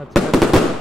अच्छा।